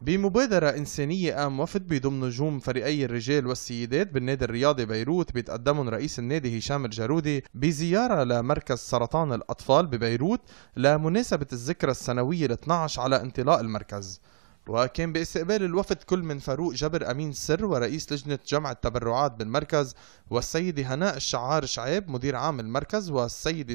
بمبادرة إنسانية قام وفد بيضم نجوم فريقي الرجال والسيدات بالنادي الرياضي بيروت بيتقدمهم رئيس النادي هشام الجارودي بزيارة لمركز سرطان الأطفال ببيروت لمناسبة الذكرى السنوية ال 12 على انطلاق المركز. وكان باستقبال الوفد كل من فاروق جبر أمين سر ورئيس لجنة جمع التبرعات بالمركز والسيدة هناء الشعار شعيب مدير عام المركز والسيدة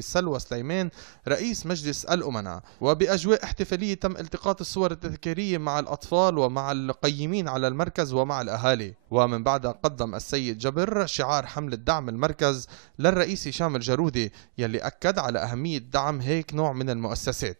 سلوى سليمان رئيس مجلس الأمناء. وبأجواء احتفالية تم التقاط الصور التذكارية مع الأطفال ومع القيمين على المركز ومع الأهالي. ومن بعدها قدم السيد جبر شعار حملة دعم المركز للرئيس هشام الجرودي يلي أكد على أهمية دعم هيك نوع من المؤسسات.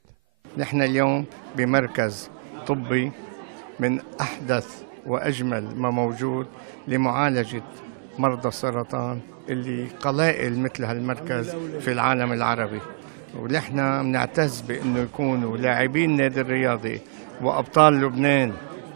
نحن اليوم بمركز طبي من أحدث وأجمل ما موجود لمعالجة مرضى السرطان اللي قلائل مثل هالمركز في العالم العربي. ونحن بنعتز بأنه يكونوا لاعبين النادي الرياضي وأبطال لبنان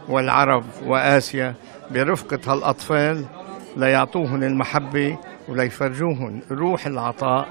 والعرب وآسيا برفقة هالأطفال ليعطوهم المحبة وليفرجوهم روح العطاء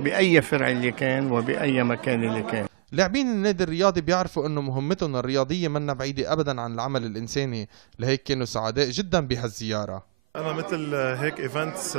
بأي فرع اللي كان وبأي مكان اللي كان. لاعبين النادي الرياضي بيعرفوا إنه مهمتهم الرياضية منا بعيدة ابدا عن العمل الإنساني لهيك كانوا سعداء جدا بهالزيارة. أنا مثل هيك events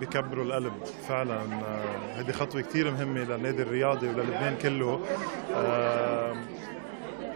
بكبروا القلب فعلا. هذه خطوة كثير مهمة للنادي الرياضي وللبنان كله.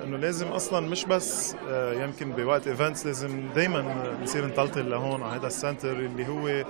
إنه لازم أصلا مش بس يمكن بوقت events لازم دائما نصير نطلطل لهون على هذا ال center اللي هو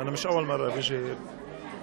أنا مش أول مرة بيجي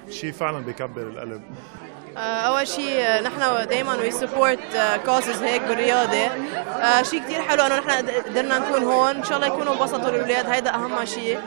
شيء فعلا بكبر القلب. أول شيء نحن دائما we support كوزز هيك بالرياضة. شيء كثير حلو إنه نحن قدرنا نكون هون. إن شاء الله يكونوا انبسطوا الاولاد هيدا أهم شيء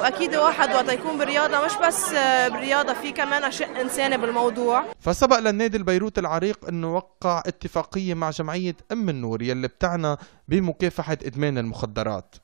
وأكيد واحد وقت يكون بالرياضة مش بس بالرياضة في كمان شق انساني بالموضوع. فسبق للنادي البيروت العريق إنه وقع اتفاقية مع جمعية أم النور يلي بتعنى بمكافحة إدمان المخدرات.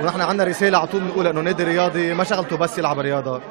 ونحن عندنا رسالة على طول بنقول إنه نادي رياضي ما شغلته بس يلعب رياضة.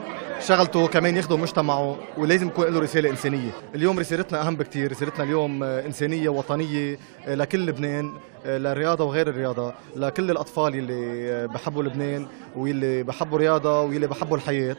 شغلته كمان يخدم مجتمعه ولازم يكون له رسالة إنسانية، اليوم رسالتنا أهم بكثير، رسالتنا اليوم إنسانية وطنية لكل لبنان للرياضة وغير الرياضة، لكل الأطفال اللي بحبوا لبنان واللي بحبوا رياضة واللي بحبوا الحياة.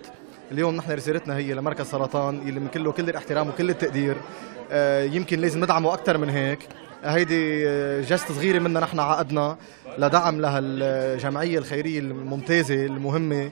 اليوم نحن رسالتنا هي لمركز سرطان اللي من كله كل الاحترام وكل التقدير. يمكن لازم ندعمه أكثر من هيك. هيدي جست صغيرة منا نحن عقدنا لدعم لهالجمعيه الخيرية الممتازة المهمة.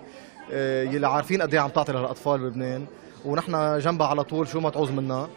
يلي عارفين قد إيه عم تعطي للاطفال بلبنان. ونحن جنبها على طول شو ما تعوز منا.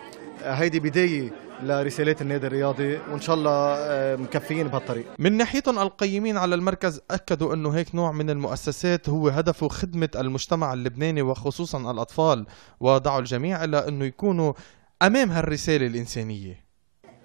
هيدي بداية لرسالات النادي الرياضي. وإن شاء الله مكفيين بهالطريق. من ناحيتهم القيمين على المركز أكدوا إنه هيك نوع من المؤسسات هو هدفه خدمة المجتمع اللبناني وخصوصا الأطفال. ودعوا الجميع إلى إنه يكونوا أمام هالرسالة الإنسانية.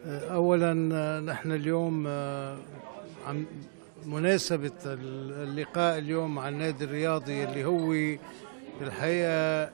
اولا نحن اليوم عم مناسبة اللقاء اليوم مع النادي الرياضي اللي هو بالحقيقة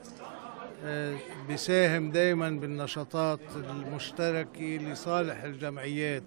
بيساهم دائما بالنشاطات المشتركة لصالح الجمعيات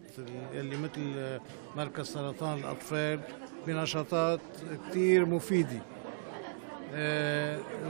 اللي مثل مركز سرطان الأطفال بنشاطات كتير مفيدة.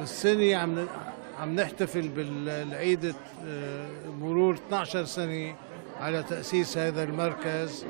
السنة عم عم نحتفل بالعيد مرور 12 سنة على تأسيس هذا المركز.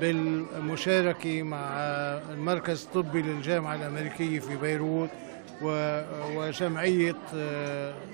بالمشاركة مع المركز الطبي للجامعة الأمريكية في بيروت وجمعية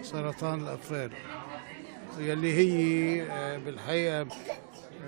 سرطان الأطفال يلي هي بالحقيقة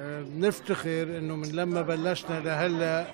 بنفتخر إنه من لما بلشنا لهلأ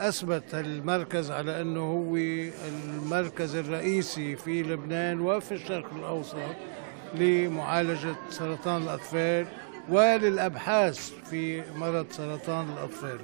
أثبت المركز على إنه هو المركز الرئيسي في لبنان وفي الشرق الأوسط لمعالجة سرطان الأطفال. وللأبحاث في مرض سرطان الأطفال.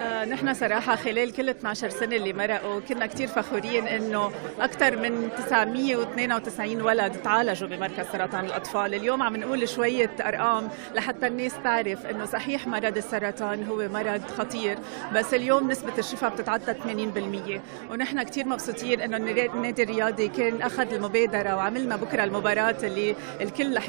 آه نحن صراحة خلال كل 12 سنة اللي مرقوا كنا كتير فخورين إنه أكثر من 992 ولد تعالجوا بمركز سرطان الأطفال، اليوم عم نقول شوية أرقام لحتى الناس تعرف إنه صحيح مرض السرطان هو مرض خطير، بس اليوم نسبة الشفاء بتتعدى 80% ونحن كتير مبسوطين إنه النادي الرياضي كان أخذ المبادرة وعملنا بكرة المباراة اللي الكل رح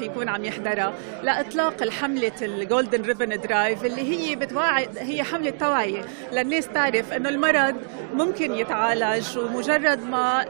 يكون عم يحضرها لإطلاق الحملة ال Golden Ribbon Drive اللي هي بتوعي هي حملة توعية. للناس تعرف إنه المرض ممكن يتعالج ومجرد ما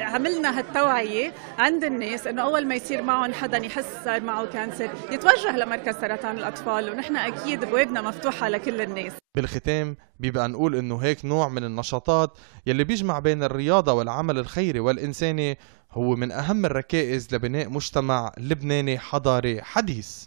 عملنا هالتوعية عند الناس إنه أول ما يصير معهم حدا يحس صار معه cancer يتوجه لمركز سرطان الأطفال ونحن أكيد بوابنا مفتوحة لكل الناس. بالختام بيبقى نقول إنه هيك نوع من النشاطات يلي بيجمع بين الرياضة والعمل الخيري والإنساني هو من أهم الركائز لبناء مجتمع لبناني حضاري حديث.